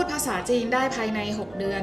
พูดภาษาจีนได้ภายใน 6 เดือน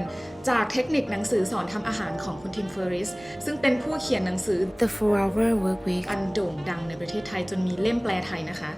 จากเทคนิคหนังสือสอนทำอาหารของคุณทิมเฟอริส ซึ่งเป็นผู้เขียนหนังสือ The 4 Hour Work Week อันโด่งดังในประเทศไทยจนมีเล่มแปลไทยนะคะ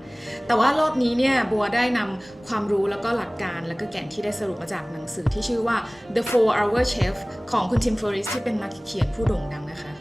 แต่ว่ารอบนี้เนี่ยบัวได้นำความรู้แล้วก็หลักการแล้วก็แก่นที่ได้สรุปมาจากหนังสือที่ชื่อว่า The 4 Hour Chef ของคุณทิมเฟอริสที่เป็นนักเขียนผู้โด่งดังนะคะ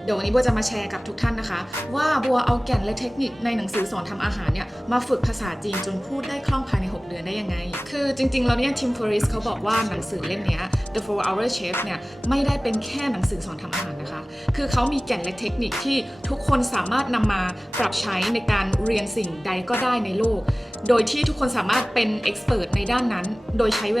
เดี๋ยววันนี้บัวจะมาแชร์กับทุกท่านนะคะ ว่าบัวเอาแก่นและเทคนิคในหนังสือสอนทำอาหารเนี่ยมาฝึกภาษาจีนจนพูดได้คล่องภายใน 6 เดือนได้ยังไง คือจริงๆแล้วเนี่ยทิมฟอริสเขาบอกว่าหนังสือเล่มนี้ The 4 Hour Chef เนี่ยไม่ได้เป็นแค่หนังสือสอนทำอาหารนะคะ คือเขามีแก่นและเทคนิคที่ทุกคนสามารถนำมาปรับใช้ในการเรียนสิ่งใดก็ได้ในโลก โดยที่ทุกคนสามารถเป็นเอ็กซ์เพรสในด้านนั้น โดยใช้เว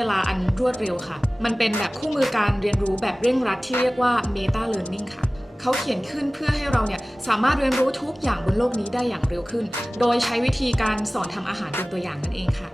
ลาอันรวดเร็วค่ะ มันเป็นแบบคู่มือการเรียนรู้แบบเร่งรัดที่เรียกว่า Meta Learning ค่ะ เขาเขียนขึ้นเพื่อให้เราเนี่ยสามารถเรียนรู้ทุกอย่างบนโลกนี้ได้อย่างเร็วขึ้น โดยใช้วิธีการสอนทำอาหารเป็นตัวอย่างนั่นเองค่ะ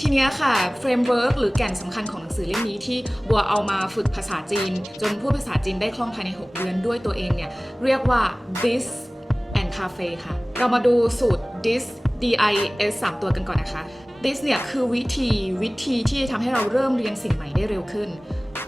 ทีนี้ค่ะเฟรมเวิร์กหรือแก่นสำคัญของหนังสือเล่มนี้ที่บัวเอามาฝึกภาษาจีน จนพูดภาษาจีนได้คล่องภายใน 6 เดือนด้วยตัวเองเนี่ย เรียกว่า this and cafe ค่ะ เรามาดูสูตร this d i s 3 ตัวกันก่อนนะคะ this เนี่ยคือวิธีวิธีที่ทำให้เราเริ่มเรียนสิ่งใหม่ได้เร็วขึ้น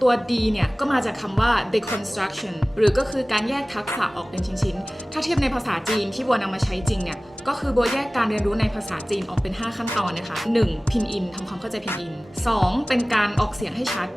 ตัว D เนี่ยก็มาจากคำว่า deconstruction หรือก็คือการแยกทักษะออกเป็นชิ้นๆ ถ้าเทียบในภาษาจีนที่บัวนำมาใช้จริงเนี่ยก็คือบัวแยกการเรียนรู้ในภาษาจีนออกเป็น 5 ขั้นตอนนะคะ 1. พินอินทำความเข้าใจพินอิน 2. เป็นการออกเสียงให้ชัด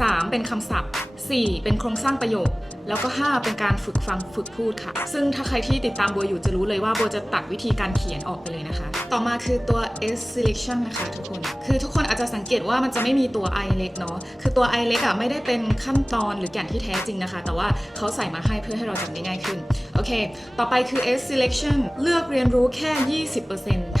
3. เป็นคำศัพท์ 4. เป็นโครงสร้างประโยค แล้วก็ 5 เป็นการฝึกฟังฝึกพูดค่ะ ซึ่งถ้าใครที่ติดตามบัวอยู่จะรู้เลยว่าบัวจะตัดวิธีการเขียนออกไปเลยนะคะ ต่อมาคือตัว S selection นะคะทุกคน คือทุกคนอาจจะสังเกตว่ามันจะไม่มีตัว I เล็กเนาะ คือตัว I เล็กอะไม่ได้เป็นขั้นตอนหรือแก่นที่แท้จริงนะคะ แต่ว่าเขาใส่มาให้เพื่อให้เราจำได้ง่ายขึ้น โอเค ต่อไปคือ S selection เลือกเรียนรู้แค่ 20%เ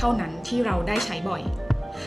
ท่านั้นที่เราได้ใช้บ่อย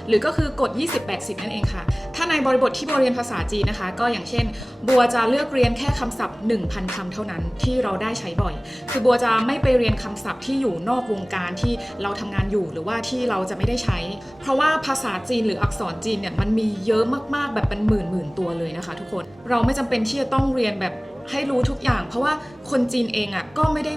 หรือก็คือกฎ 20-80 นั่นเองค่ะ ถ้าในบริบทที่บัวเรียนภาษาจีนนะคะ ก็อย่างเช่น บัวจะเลือกเรียนแค่คำศัพท์ 1,000คำเท่านั้นที่เราได้ใช้บ่อย คือบัวจะไม่ไปเรียนคำศัพท์ที่อยู่นอกวงการที่เราทำงานอยู่หรือว่าที่เราจะไม่ได้ใช้ เพราะว่าภาษาจีนหรืออักษรจีนเนี่ยมันมีเยอะมากๆแบบเป็นหมื่นหมื่นๆตัวเลยนะคะ ทุกคนเราไม่จำเป็นที่จะต้องเรียนแบบ ให้รู้ทุกอย่าง เพราะว่าคนจีนเองอะ่ะก็ไม่ได้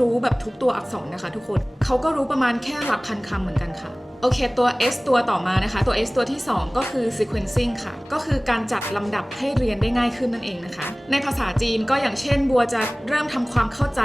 รู้แบบทุกตัวอักษรนะคะ ทุกคนเขาก็รู้ประมาณแค่หลักพันคำเหมือนกันค่ะโอเค ตัว S ตัวต่อมานะคะ ตัว S ตัวที่ 2 ก็คือ sequencing ค่ะ ก็คือการจัดลำดับให้เรียนได้ง่ายขึ้นนั่นเองนะคะ ในภาษาจีนก็อย่างเช่น บัวจะเริ่มทำความเข้าใจ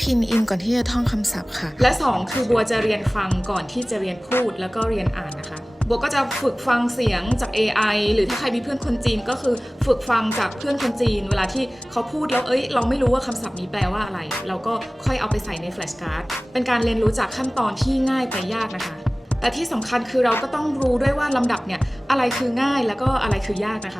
พินอินก่อนที่จะท่องคำศัพท์ค่ะ และ 2 คือบัวจะเรียนฟังก่อนที่จะเรียนพูดแล้วก็เรียนอ่านนะคะบั วก็จะฝึกฟังเสียงจาก AI หรือถ้าใครมีเพื่อนคนจีนก็คือฝึกฟังจากเพื่อนคนจีน เวลาที่เขาพูดแล้วเอ้ยเราไม่รู้ว่าคำศัพท์นี้แปลว่าอะไร เราก็ค่อยเอาไปใส่ในแฟลชการ์ดเป็นการเรียนรู้จากขั้นตอนที่ง่ายไปยากนะคะ แต่ที่สำคัญคือเราก็ต้องรู้ด้วยว่าลำดับเนี่ยอะไรคือง่ายแล้วก็อะไรคือยากนะค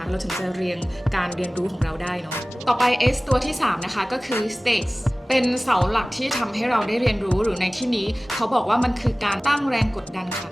ะ เราถึงจะเรียนการเรียนรู้ของเราได้เนาะต่อไป S ตัวที่ 3 นะคะก็คือ stakes เป็นเสาหลักที่ทำให้เราได้เรียนรู้หรือในที่นี้ เขาบอกว่ามันคือการตั้งแรงกดดันค่ะ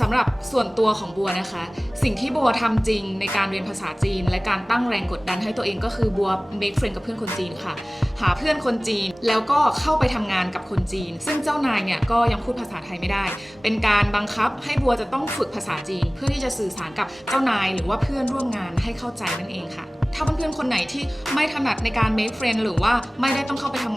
สำหรับส่วนตัวของบัวนะคะ สิ่งที่บัวทำจริงในการเรียนภาษาจีน และการตั้งแรงกดดันให้ตัวเองก็คือบัว make friend กับเพื่อนคนจีนค่ะ หาเพื่อนคนจีนแล้วก็เข้าไปทำงานกับคนจีน ซึ่งเจ้านายเนี่ยก็ยังพูดภาษาไทยไม่ได้ เป็นการบังคับให้บัวจะต้องฝึกภาษาจีน เพื่อที่จะสื่อสารกับเจ้านาย หรือว่าเพื่อนร่วมงานให้เข้าใจนั่นเองค่ะ ถ้าเพื่อนๆคนไหนที่ไม่ถนัดในการ make friend หรือว่าไม่ได้ต้องเข้าไปทำ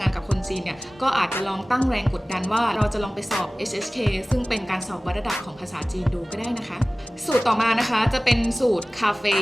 งานกับคนจีนเนี่ย ก็อาจจะลองตั้งแรงกดดันว่าเราจะลองไปสอบ HSK ซึ่งเป็นการสอบวัดระดับของภาษาจีนดูก็ได้นะคะ สูตรต่อมานะคะจะเป็นสูตรคาเฟ่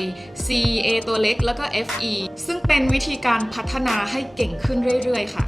C A ตัวเล็กแล้วก็ F E ซึ่งเป็นวิธีการพัฒนาให้เก่งขึ้นเรื่อยๆ ค่ะ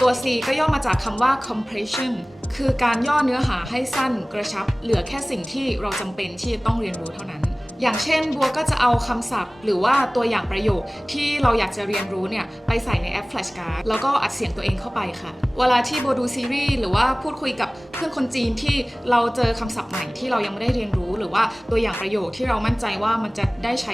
ตัว C ก็ย่อมาจากคำว่า compression คือการย่อเนื้อหาให้สั้นกระชับ เหลือแค่สิ่งที่เราจำเป็นที่จะต้องเรียนรู้เท่านั้น อย่างเช่นบัวก็จะเอาคำศัพท์ หรือว่าตัวอย่างประโยคที่เราอยากจะเรียนรู้เนี่ยไปใส่ในแอป Flashcard แล้วก็อัดเสียงตัวเองเข้าไปค่ะ เวลาที่บัวดูซีรีส์หรือว่าพูดคุยกับเพื่อนคนจีนที่เราเจอคำศัพท์ใหม่ที่เรายังไม่ได้เรียนรู้ หรือว่าตัวอย่างประโยคที่เรามั่นใจว่ามันจะได้ใช้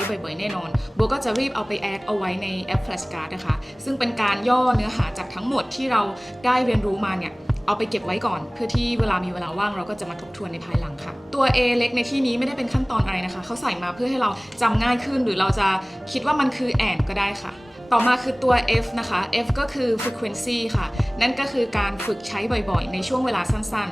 บ่อยๆแน่นอนบัวก็จะรีบเอาไปแอดเอาไว้ในแอป Flashcard นะคะ ซึ่งเป็นการย่อเนื้อหาจากทั้งหมดที่เราได้เรียนรู้มาเนี่ย เอาไปเก็บไว้ก่อน เพื่อที่เวลามีเวลาว่างเราก็จะมาทบทวนในภายหลังค่ะ ตัว A เล็กในที่นี้ไม่ได้เป็นขั้นตอนอะไรนะคะเขาใส่มาเพื่อให้เราจำง่ายขึ้นหรือเราจะคิดว่ามันคือแอนก็ได้ค่ะ ต่อมาคือตัว F นะคะ F ก็คือ frequency ค่ะ นั่นก็คือการฝึกใช้บ่อยๆ ในช่วงเวลาสั้น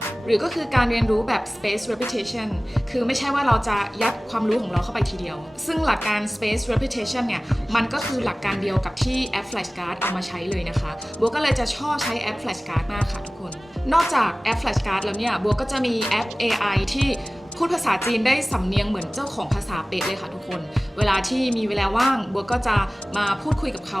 ๆ หรือก็คือการเรียนรู้แบบ space repetition คือไม่ใช่ว่าเราจะยัดความรู้ของเราเข้าไปทีเดียว ซึ่งหลักการ space repetition เนี่ย มันก็คือหลักการเดียวกับที่แอป flashcard เอามาใช้เลยนะคะ บัวก็เลยจะชอบใช้แอป flashcard มากค่ะทุกคน นอกจากแอป flashcard แล้วเนี่ย บัวก็จะมีแอป AI ที่ พูดภาษาจีนได้สำเนียงเหมือนเจ้าของภาษาเป๊ะเลยค่ะทุกคน เวลาที่มีเวลาว่างบัวก็จะมาพูดคุยกับเขา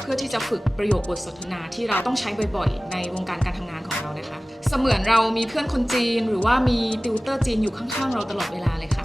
เพื่อที่จะฝึกประโยคบทสนทนาที่เราต้องใช้บ่อยๆ ในวงการการทำงานของเรานะคะ เสมือนเรามีเพื่อนคนจีน หรือว่ามีติวเตอร์จีนอยู่ข้างๆ เราตลอดเวลาเลยค่ะ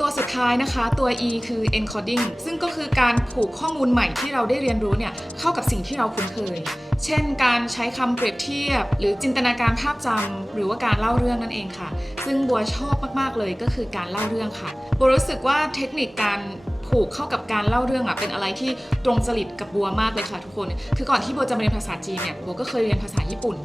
ตัวสุดท้ายนะคะตัว E คือ encoding ซึ่งก็คือการผูกข้อมูลใหม่ที่เราได้เรียนรู้เนี่ยเข้ากับสิ่งที่เราคุ้นเคย เช่นการใช้คำเปรียบเทียบ หรือจินตนาการภาพจำหรือว่าการเล่าเรื่องนั่นเองค่ะ ซึ่งบัวชอบมากๆเลยก็คือการเล่าเรื่องค่ะบัวรู้สึกว่าเทคนิคการ ผูกเข้ากับการเล่าเรื่องอะเป็นอะไรที่ตรงจริตกับบัวมากเลยค่ะทุกคน คือก่อนที่บัวจะมาเรียนภาษาจีนเนี่ยบัวก็เคยเรียนภาษาญี่ปุ่น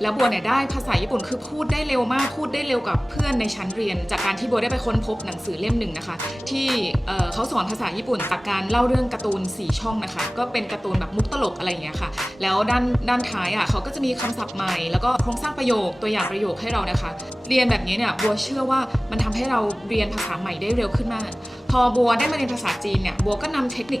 แล้วบัวเนี่ยได้ภาษาญี่ปุ่นคือพูดได้เร็วมากพูดได้เร็วกับเพื่อนในชั้นเรียน จากการที่บัวได้ไปค้นพบหนังสือเล่มหนึ่งนะคะ ที่เอ่อเขาสอนภาษาญี่ปุ่นจากการเล่าเรื่องการ์ตูนสี่ช่องนะคะ ก็เป็นการ์ตูนแบบมุกตลกอะไรอย่างเงี้ยค่ะ แล้วด้านด้านท้ายอะเขาก็จะมีคำศัพท์ใหม่ แล้วก็โครงสร้างประโยคตัวอย่างประโยคให้เรานะคะ เรียนแบบนี้เนี่ยบัวเชื่อว่ามันทำให้เราเรียนภาษาใหม่ได้เร็วขึ้นมาก พอบัวได้มาเรียนภาษาจีนเนี่ยบัวก็นำเทคนิค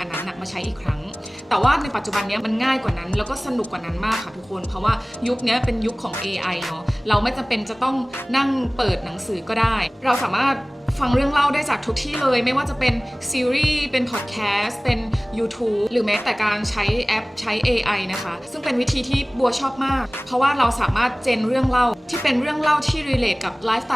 อันนั้นมาใช้อีกครั้ง แต่ว่าในปัจจุบันนี้มันง่ายกว่านั้น แล้วก็สนุกกว่านั้นมากค่ะทุกคน เพราะว่ายุคนี้เป็นยุคของ AI เนาะเราไม่จำเป็นจะต้องนั่งเปิดหนังสือก็ได้ เราสามารถ ฟังเรื่องเล่าได้จากทุกที่เลย ไม่ว่าจะเป็นซีรีส์ เป็นพอดแคสต์ เป็น YouTube หรือแม้แต่การใช้แอปใช้ AI นะคะ ซึ่งเป็นวิธีที่บัวชอบมาก เพราะว่าเราสามารถเจนเรื่องเล่าที่เป็นเรื่องเล่าที่ relate กับไลฟ์สไต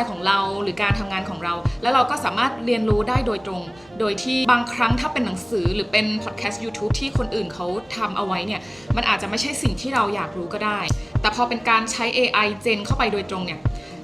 ล์ของเรา หรือการทำงานของเรา แล้วเราก็สามารถเรียนรู้ได้โดยตรง โดยที่บางครั้งถ้าเป็นหนังสือหรือเป็นพอดแคสต์ YouTube ที่คนอื่นเขาทำเอาไว้เนี่ย มันอาจจะไม่ใช่สิ่งที่เราอยากรู้ก็ได้ แต่พอเป็นการใช้ AI เจนเข้าไปโดยตรงเนี่ย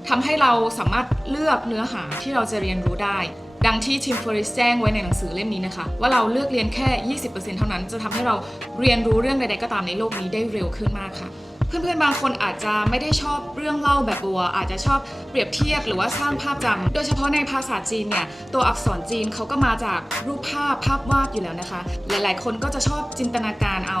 ทำให้เราสามารถเลือกเนื้อหาที่เราจะเรียนรู้ได้ ดังที่ทิมฟอริสแจ้งไว้ในหนังสือเล่มนี้นะคะ ว่าเราเลือกเรียนแค่ 20%เท่านั้น จะทำให้เราเรียนรู้เรื่องใดๆก็ตามในโลกนี้ได้เร็วขึ้นมากค่ะ เพื่อนๆ บางคนอาจจะไม่ได้ชอบเรื่องเล่าแบบบัว อาจจะชอบเปรียบเทียบหรือว่าสร้างภาพจำโดยเฉพาะในภาษาจีนเนี่ยตัวอักษรจีนเขาก็มาจากรูปภาพภาพวาดอยู่แล้วนะคะ หลายๆ คนก็จะชอบจินตนาการเอา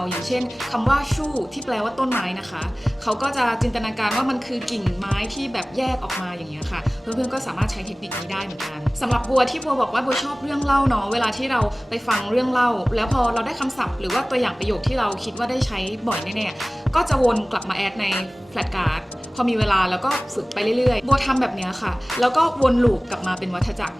อย่างเช่นคำว่าชู่ที่แปลว่าต้นไม้นะคะเขาก็จะจินตนาการว่ามันคือกิ่งไม้ที่แบบแยกออกมาอย่างเงี้ยค่ะ เพื่อนๆก็สามารถใช้เทคนิคนี้ได้เหมือนกันสำหรับบัวที่บัวบอกว่าบัวชอบเรื่องเล่าเนาะเวลาที่เราไปฟังเรื่องเล่า แล้วพอเราได้คำศัพท์ หรือว่าตัวอย่างประโยคที่เราคิดว่าได้ใช้บ่อยแน่ๆ ก็จะวนกลับมาแอดในแฟลชการ์ดพอมีเวลาแล้วก็ฝึกไปเรื่อยๆ บัวทำแบบนี้ค่ะ แล้วก็วนลูปกลับมาเป็นวัฏจักร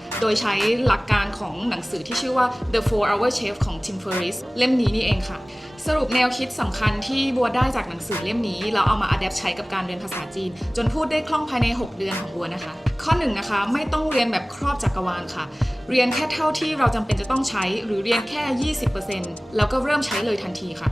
โดยใช้หลักการของหนังสือที่ชื่อว่า The Four Hour Chef ของ Tim Ferriss เล่มนี้นี่เองค่ะ สรุปแนวคิดสำคัญที่บัวได้จากหนังสือเล่มนี้แล้วเอามาอัดแอปใช้กับการเรียนภาษาจีน จนพูดได้คล่องภายใน 6 เดือนของบัวนะคะ ข้อหนึ่งนะคะ ไม่ต้องเรียนแบบครอบจักรวาลค่ะ เรียนแค่เท่าที่เราจำเป็นจะต้องใช้ หรือเรียนแค่ 20%แล้วก็เริ่มใช้เลยทันทีค่ะ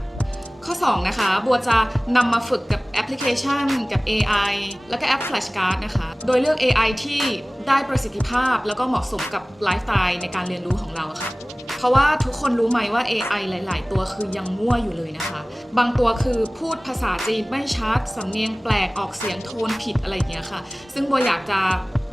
ข้อ 2 นะคะ บัวจะนำมาฝึกกับแอปพลิเคชัน กับ AI แล้วก็แอป Flashcard นะคะ โดยเลือก AI ที่ได้ประสิทธิภาพ แล้วก็เหมาะสมกับไลฟ์สไตล์ในการเรียนรู้ของเราค่ะ เพราะว่าทุกคนรู้ไหมว่า AI หลาย ๆ ตัวคือยังมั่วอยู่เลยนะคะ บางตัวคือพูดภาษาจีนไม่ชัด สำเนียงแปลกออกเสียงโทนผิดอะไรอย่างเงี้ยค่ะ ซึ่งบัวอยากจะ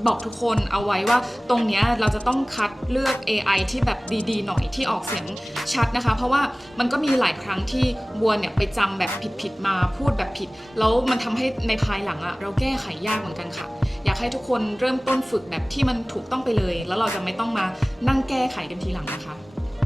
บอกทุกคนเอาไว้ว่าตรงเนี้ยเราจะต้องคัดเลือก AI ที่แบบดีๆ หน่อยที่ออกเสียงชัดนะคะ เพราะว่ามันก็มีหลายครั้งที่บัวเนี่ยไปจำแบบผิดๆมาพูดแบบผิด แล้วมันทำให้ในภายหลังอะเราแก้ไขยากเหมือนกันค่ะ อยากให้ทุกคนเริ่มต้นฝึกแบบที่มันถูกต้องไปเลย แล้วเราจะไม่ต้องมานั่งแก้ไขกันทีหลังนะคะ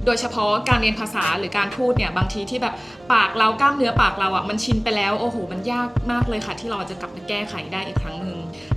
โดยเฉพาะการเรียนภาษาหรือการพูดเนี่ยบางทีที่แบบปากเรากล้ามเนื้อปากเราอะ่ะมันชินไปแล้วโอ้โหมันยากมากเลยค่ะ ที่เราจะกลับมาแก้ไขได้อีกครั้งหนึ่ง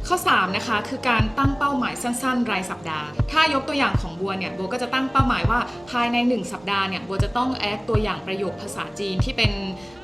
ข้อ 3 นะคะ คือการตั้งเป้าหมายสั้น ๆ รายสัปดาห์ ถ้ายกตัวอย่างของบัวเนี่ย บัวก็จะตั้งเป้าหมายว่าภายใน 1 สัปดาห์เนี่ย บัวจะต้องแอดตัวอย่างประโยคภาษาจีนที่เป็น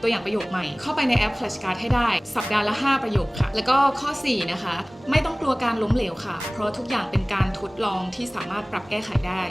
ตัวอย่างประโยคใหม่ เข้าไปในแอป Flashcard ให้ได้ สัปดาห์ละ 5 ประโยคค่ะ แล้วก็ข้อ 4 นะคะ ไม่ต้องกลัวการล้มเหลวค่ะ เพราะทุกอย่างเป็นการทดลองที่สามารถปรับแก้ไขได้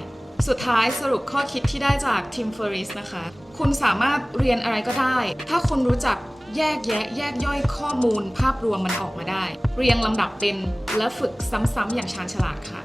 สุดท้ายสรุปข้อคิดที่ได้จากทีมเฟอริสนะคะ คุณสามารถเรียนอะไรก็ได้ ถ้าคุณรู้จัก แยกแยะ แยกย่อยข้อมูล ภาพรวมมันออกมาได้ เรียงลำดับเป็นและฝึกซ้ำๆอย่างชาญฉลาดค่ะ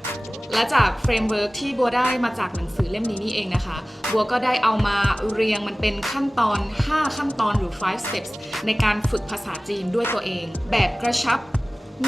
และจากเฟรมเวิร์กที่บัวได้มาจากหนังสือเล่มนี้นี่เองนะคะ บัวก็ได้เอามาเรียงมันเป็นขั้นตอน 5 ขั้นตอนหรือ 5 steps ในการฝึกภาษาจีนด้วยตัวเอง แบบกระชับ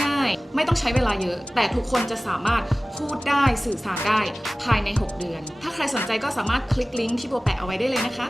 ง่ายไม่ต้องใช้เวลาเยอะ แต่ทุกคนจะสามารถพูดได้สื่อสารได้ภายใน 6 เดือน ถ้าใครสนใจก็สามารถคลิกลิงก์ที่บัวแปะเอาไว้ได้เลยนะคะ